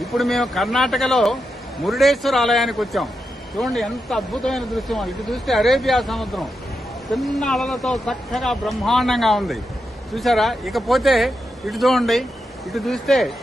ఇప్పుడు మేము కర్ణాటకలో మురుడేశ్వర ఆలయానికి వచ్చాం. చూడండి ఎంత అద్భుతమైన దృశ్యం. ఇటు చూస్తే అరేబియా సముద్రం. చిన్న అలలతో చక్కగా బ్రహ్మాండంగా ఉంది. చూసారా ఇకపోతే ఇటు చూడండి. ఇటు చూస్తే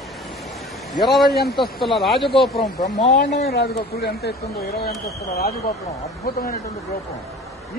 ఇరవై అంతస్తుల రాజగోపురం. బ్రహ్మాండమైన రాజగోపురం. ఎంత ఎత్తుందో ఇరవై అంతస్తుల రాజగోపురం. అద్భుతమైనటువంటి గోపురం.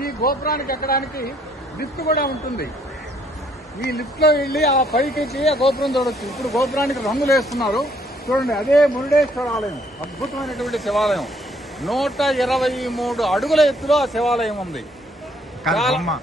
ఈ గోపురానికి ఎక్కడానికి లిఫ్ట్ కూడా ఉంటుంది. ఈ లిఫ్ట్లో వెళ్ళి ఆ పైకి ఆ గోపురం చూడొచ్చు. ఇప్పుడు గోపురానికి రంగులు వేస్తున్నారు చూడండి అదే మురుడేశ్వర ఆలయం. అద్భుతమైనటువంటి శివాలయం. నూట ఇరవై మూడు అడుగుల ఎత్తులో ఆ శివాలయం ఉంది. చాలా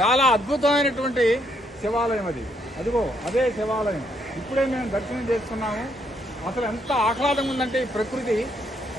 చాలా అద్భుతమైనటువంటి శివాలయం అది. అదిగో అదే శివాలయం. ఇప్పుడే మేము దర్శనం చేసుకున్నాము. అసలు ఎంత ఆహ్లాదంగా ఉందంటే ఈ ప్రకృతి.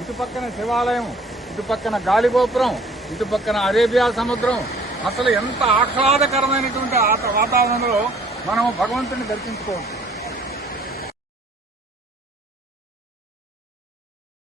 ఇటు పక్కన శివాలయం ఇటు పక్కన గాలి గోపురం ఇటు పక్కన అరేబియా సముద్రం. అసలు ఎంత ఆహ్లాదకరమైనటువంటి వాతావరణంలో మనం భగవంతుని దర్శించుకోవచ్చు.